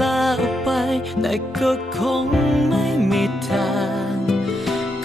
ลาออกไป แต่ก็คงไม่มีทาง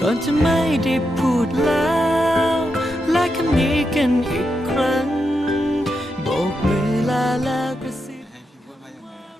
ก่อนจะไม่ได้พูดแล้วและคำนี้กันอีกครั้งโบกมือลาแล้วกระซิบให้พี่พูดว่ายังไงอะ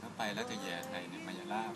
ถ้าไปแล้วจะแย่ใครเนี่ยมายาลาบ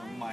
น้องไม่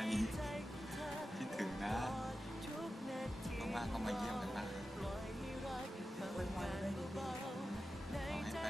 คิดถึงนะว่างๆก็มาเยี่ยมกันบ้าง ขอให้ไป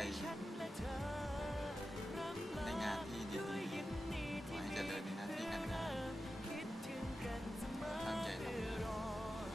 ในงานที่ดีๆขอให้เจริญในหน้าที่การงานตั้งใจทำงานขอ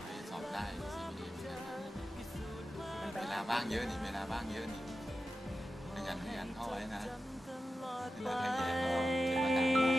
ให้สอบได้สิ่งดีๆเหมือนกันเวลาบ้างเยอะนี่เวลาบ้างเยอะนี่ขยันขยันเข้าไว้นะเวลาขยันก็เก็บอาการบ้าง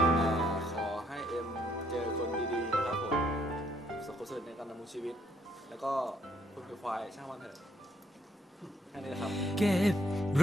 อ่าขอให้เอ็มเจอคนดีๆนะครับผมสุขสุดในการดำรงชีวิต แล้วก็คุณคือควายช่างมันเถอะแค่นี้นะครับ เก็บ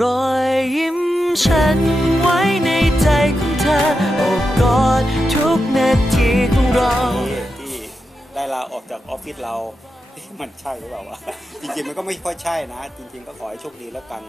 รอยยิ้มฉันไว้ในใจของเธอโอบกอดทุกนาทีของเรา ที่ที่ได้ลาออกจากออฟฟิศเรา มันใช่หรือเปล่าวะ จริงๆมันก็ไม่ค่อยใช่นะ จริง ๆ ก็ขอให้โชคดีแล้วกัน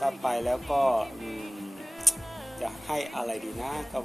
ถ้าไปแล้วก็อืมจะให้อะไรดีนะก็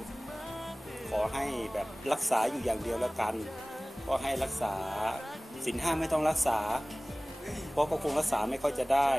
ขอให้แบบรักษาอยู่อย่างเดียวแล้วกัน ก็ให้รักษาสินห้าไม่ต้องรักษา เพราะก็คงรักษาไม่ค่อยจะได้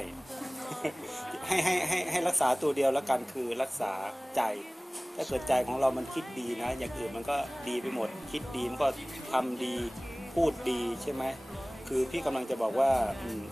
ให้ให้ให้ให้รักษาตัวเดียวแล้วกันคือรักษาใจ ถ้าเกิดใจของเรามันคิดดีนะ อย่างอื่นมันก็ดีไปหมด คิดดีมันก็ทำดีพูดดีใช่ไหมคือพี่กำลังจะบอกว่า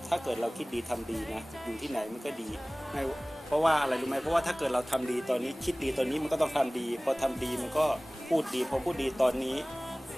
ถ้าเกิดเราคิดดีทำดีนะอยู่ที่ไหนมันก็ดีไม่เพราะว่าอะไรรู้ไหมเพราะว่าถ้าเกิดเราทำดีตอนนี้คิดดีตอนนี้มันก็ต้องทำดี พอทำดีมันก็พูดดี พอพูดดีตอนนี้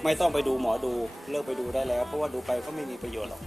ไม่ต้องไปดูหมอดูเลิกไปดูได้แล้ว เพราะว่าดูไปก็ไม่มีประโยชน์หรอก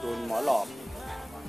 โดนหมอหลอก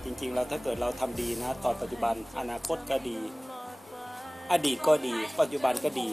จริง ๆ แล้วถ้าเกิดเราทำดีนะ ตอนปัจจุบันอนาคตก็ดี อดีตก็ดี ปัจจุบันก็ดี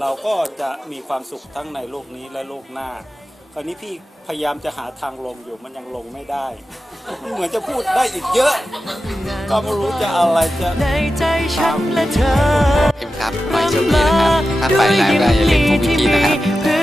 เราก็จะมีความสุขทั้งในโลกนี้และโลกหน้า คราวนี้พี่พยายามจะหาทางลงอยู่มันยังลงไม่ได้ เหมือนจะพูดได้อีกเยอะ ก็ไม่รู้จะอะไรจะในใจฉันและเธอเอ็มครับขอให้โชคดีนะครับ ถ้าไปแล้วก็อย่าลืมพวกพี่ๆนะครับ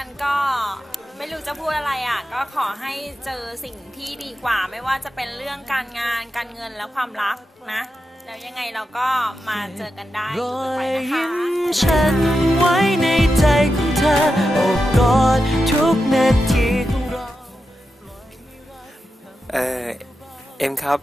งั้นก็ไม่รู้จะพูดอะไรอะ ก็ขอให้เจอสิ่งที่ดีกว่า ไม่ว่าจะเป็นเรื่องการงานการเงินและความรักนะ แล้วยังไงเราก็มาเจอกันได้รทุกอไปยนะคะยิ้มฉันไว้ในใจของเธอโอบกอดทุกนาทีของเรา เออเอ็มครับ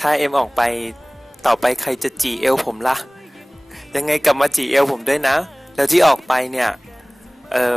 ถ้าเอ็มออกไปต่อไปใครจะจีเอลผมล่ะ ยังไงกลับมาจีเอลผมด้วยนะ แล้วที่ออกไปเนี่ย เออ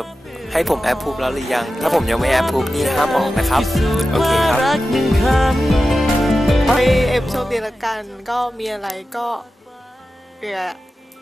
ให้ผมแอปพูบแล้วหรือยัง ถ้าผมยังไม่แอปพูบนี่ห้ามออกนะครับ โอเคครับรักหนึ่งคำไปเอ็มโชคดีละกันก็มีอะไรก็เอ่อ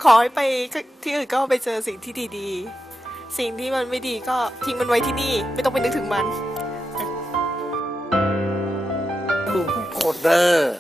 ขอให้ไปที่อื่นก็ไปเจอสิ่งที่ดีๆ สิ่งที่มันไม่ดีก็ทิ้งมันไว้ที่นี่ ไม่ต้องไปนึกถึงมันโคตรเดอร์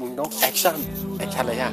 มึงต้องแอคชั่น แอคชั่นอะไรฮะ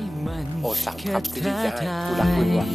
โอ้สามคำที่ดีใจกูรักมึงว่ะ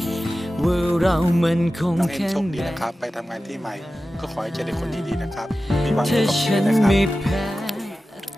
ว่าเรามันคงน้องเอ็มแค่โชคดีนะครับ ไปทำงานที่ใหม่ ก็ขอให้เจอแต่คนดีๆนะครับ มีความสุถ้าขกับชีฉัวิตนนะครับไม่แพ้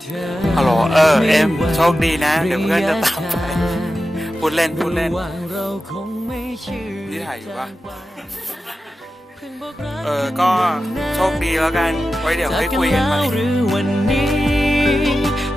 เธอฮัลโหลเออเอ็มโชคดีนะ เดี๋ยวเพื่อนจะตามไปพูดเล่นพูดเล่นระหว่างเราคงไม่ชื่อนี่ถ่ายอยู่ปะเพิ่งบอกรัเออก็โชคดีแล้วกัน ไว้เดี๋ยวจากค่อยกันคุยกันแล้ใหม่วหรือวันนี้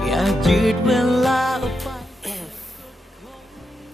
อยากยืดเวลาออกไป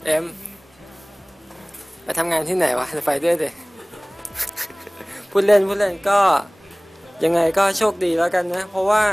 เอ็ม ไปทำงานที่ไหนวะจะไปด้วยดิพูดเล่นพูดเล่นก็ยังไงก็โชคดีแล้วกันนะ เพราะว่า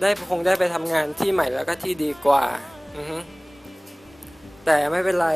ได้คงได้ไปทำงานที่ใหม่แล้วก็ที่ดีกว่าอือฮึแต่ไม่เป็นไร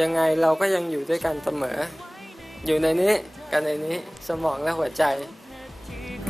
ยังไงเราก็ยังอยู่ด้วยกันเสมอ อยู่ในนี้กันในนี้สมองและหัวใจ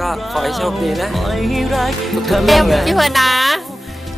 ก็ขอให้โชคดีนะปล่อยให้รักทุกๆทำเรื่องพี่เพิร์นนะ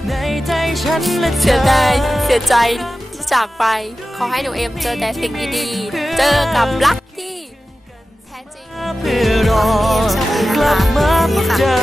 ในใจฉันและเธอเสียใจเสียใจ จากไป ขอให้หนูเอ็มเจอแต่สิ่งดีๆ เจอกับรักที่แท้จริงเพื่อรอกลับมาพบเจอ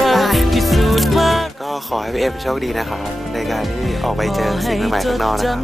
พิสูจน์ว่าก็ขอให้พี่เอ็มโชคดีนะครับ ในการที่ออกไปเจอสิ่งใหม่ๆข้างนอกนะครับ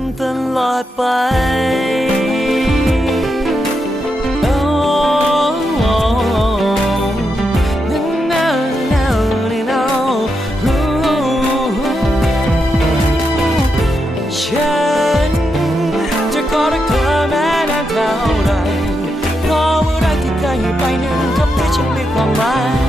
ความหมาย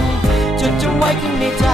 จดจำไว้ข้างในใจ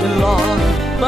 ตลอดไป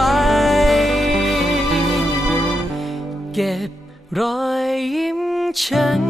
เก็บรอยยิ้มฉัน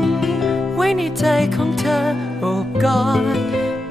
ไว้ในใจของเธอโอบกอด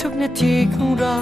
ทุกนาทีของเรา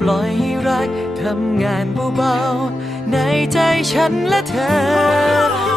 ปล่อยให้รักทำงานเบาๆในใจฉันและเธอ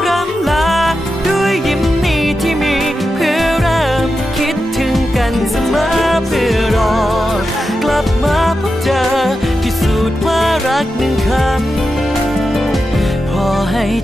รำลาด้วยยิ้มนี้ที่มี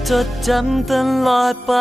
จดจำตลอดไป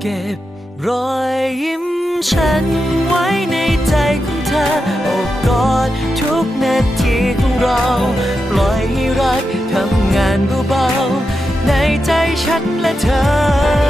เก็บรอยยิ้มฉันไว้ในใจของเธอโอบกอดทุกนาทีของเรา ปล่อยให้รักทำงานเบาๆในใจฉันและเธอ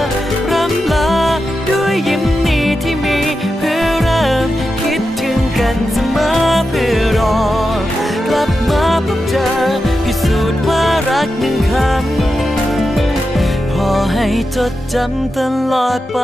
จดจำตลอดไป